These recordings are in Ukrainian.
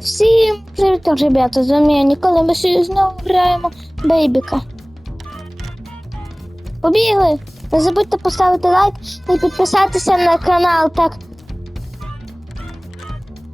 Всім привіт, ребята, з вами я Ніколи, ми сьогодні знову граємо Бейбіка. Побігли! Не забудьте поставити лайк і підписатися на канал. Так.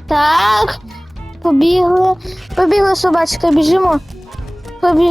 Так. Побігли. Побігли, собачка, біжимо. Побі...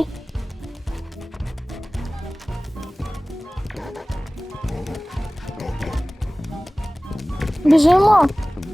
Біжимо.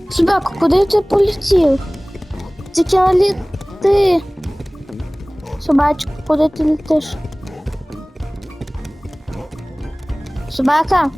Собака, куди ти полетів? Тільки літи. Собачка, куди ти летиш? Собака.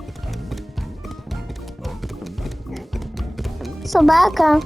Собака.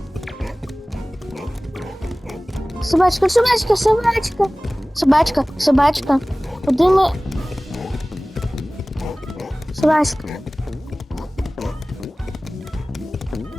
Собачка, собачка, собачка. Собачка, собачка. Куди ми? Собачка.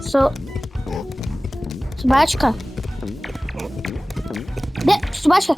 Со... Собачка. Собачка?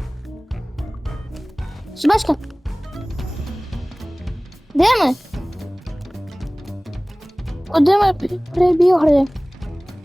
Собачка? Де ми? Куди ми прибігли?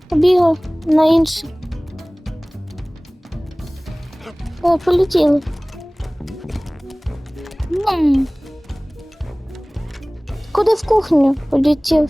Побігли на інше. О, полетіли. М. Куди в кухню полетів?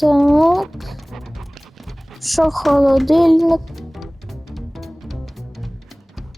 Так. Що холодильник?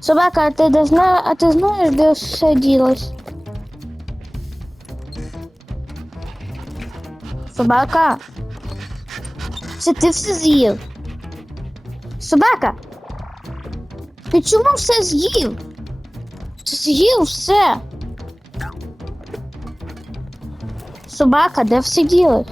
Собака, а ти де зна... а ти знаєш, де все ділось? Собака. Це ти все з'їв? Собака. Ти чому все з'їв? Ти з'їв все. Собака, де все ділось?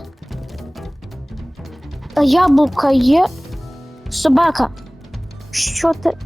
А яблука є? Собака. Що ти?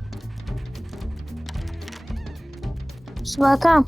Собака.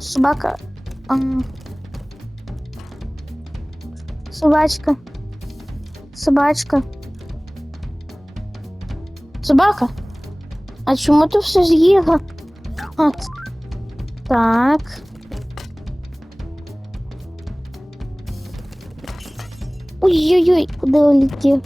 Собака. Собачка. Собачка. Собака. А чому ти все з'їла? А, т- так. Ой-ой-ой, куди улетів?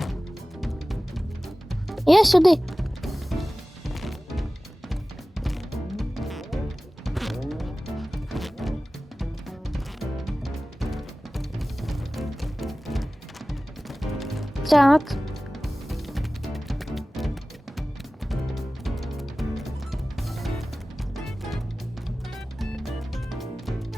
Я сюди. Так.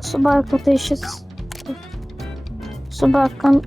Собака, ты сейчас... Собака.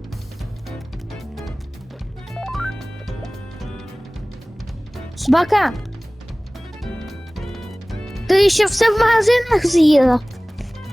Собака! Ти ще все в магазинах з'їла?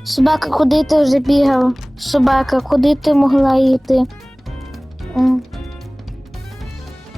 Собака, куди ти вже бігала? Собака, куди ти могла йти?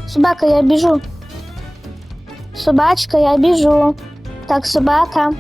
Собака, я біжу. Собачка, я біжу. Так, собака.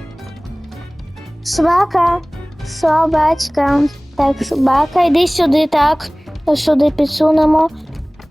Собака. Собачка. Так, собака, йди сюди, так. Ось Сюди підсунемо.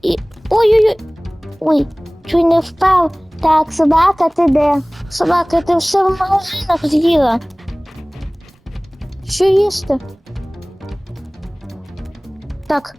І. Ой-ой-ой. Ой, чуть не впав. Так, собака, ти де? Собака, ти все в магазинах з'їла. Що їсти? Так.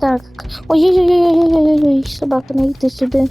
Так. Ой-ой-ой-ой-ой-ой-ой, собака, не йди сюди.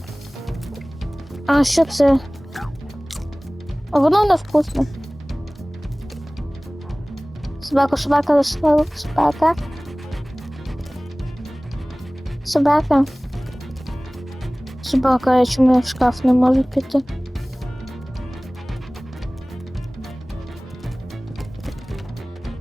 А що це? А воно невкусне. Собака, собака, собака, собака. Собака. Собака, а чому я в шкаф не можу піти?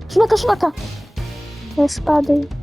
Собака, собака. Я спадаю.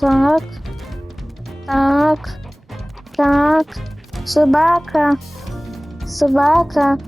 Так. Так. Так. Собака. Собака.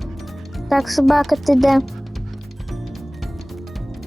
Так, собака, ти де?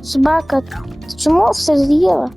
Собака, ти чому все з'їла?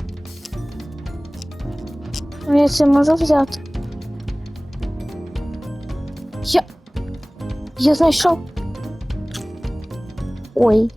Ну, Я це можу взяти. Я. Я знайшов. Ой.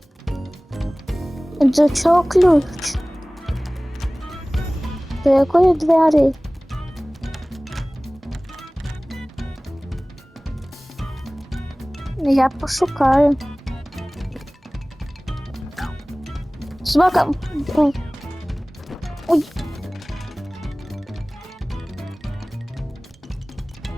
До чого ключ? До якої двері? Я пошукаю. Собака. Ой.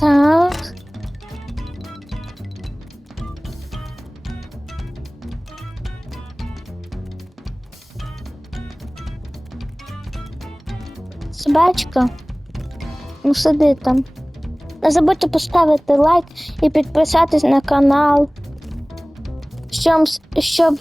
Так. Собачка. Ну сиди там. Не забудьте поставити лайк і підписатись на канал. Щоб, щоб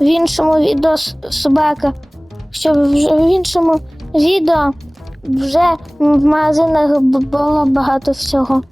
в іншому відео собака, щоб в іншому відео вже в магазинах було багато всього.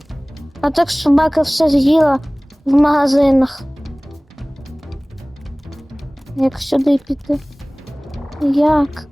А так собака все з'їла в магазинах. Як сюди піти? Як?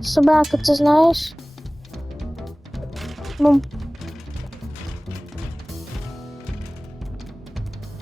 Собака, ти знаєш? Ну.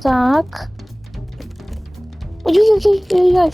Так. Ой-ой-ой-ой-ой.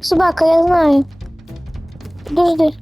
Собака, я знаю. Подожди.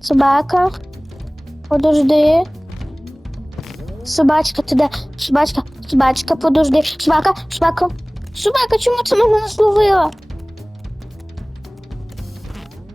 Собака. Подожди. Собачка, ти де? Собачка, собачка, подожди. Собака, собака. Собака, чому це мене не зловила?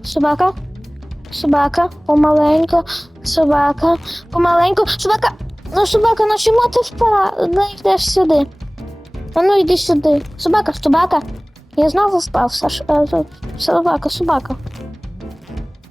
Собака. Собака, помаленьку. Собака, помаленьку. Собака. Ну, собака, ну чому ти впала? Ну йдеш сюди. А ну йди сюди. Собака, собака. Я знову впав, Саш. е, Собака, собака.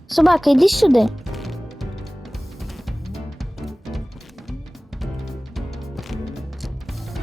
Собака, йди сюди.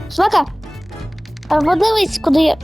Собака. А подивись, куди я.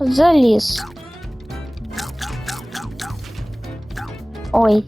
Заліз. Ой.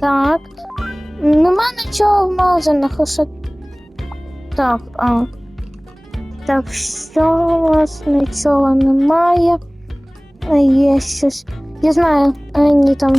Так. Нема нічого в магазинах, лише. Так, а. Так, що у вас нічого немає. Є щось. Я знаю, ні там.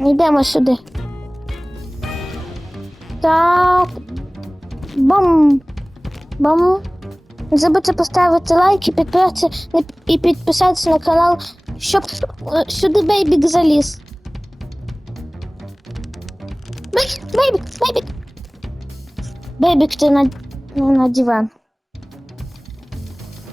Йдемо сюди. Так. Бам. Бам. Не забудьте поставити лайк і підписатися, і підписатися на канал, щоб е, сюди бейбік заліз. Бей- Бейбік, бейбік. Бейбік, ти на, на, на диван.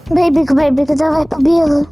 Бейбік, бейбік, давай побігли.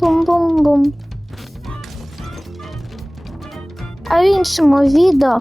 Бум-бум-бум-бум-бум. А в іншому відео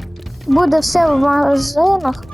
буде все в магазинах.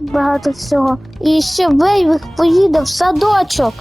Багато всього. І ще Вейвик поїде в садочок.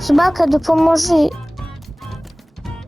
Собака, допоможи.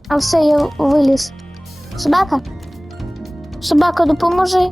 А все, я виліз. Собака? Собака, допоможи.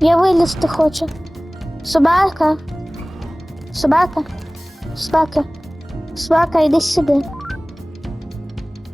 Я вилізти хочу. Собака. Собака. Собака. Собака, йди сюди.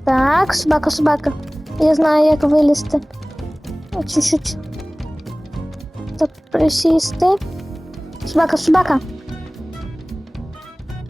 Так, собака, собака. Я знаю, як вилізти. Чуть-чуть. Так, присісти. Собака, собака.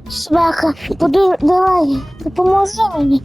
Собака, буду, давай, допоможи мені.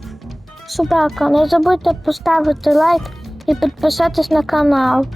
Собака, не забудьте поставити лайк і підписатись на канал.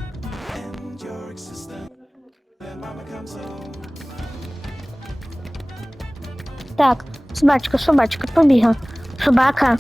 Так, собачка, собачка, побігла. Собака.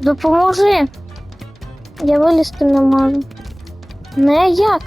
Допоможи. Я вилізти не можу. Не як.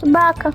Собака.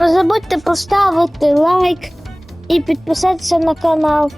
Не забудьте поставити лайк і підписатися на канал.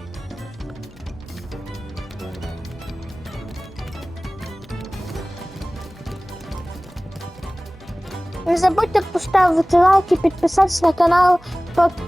Забудьте поставити лайк і підписатися на канал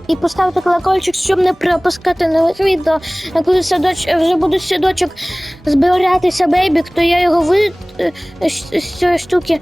і поставити колокольчик, щоб не пропускати нових відео. А Коли садоч... вже буде садочок збиратися бейбік, то я його ви е, з цієї штуки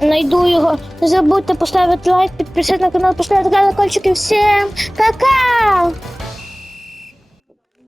знайду його. Не забудьте поставити лайк, підписатися на канал, поставити колокольчик і всім пока!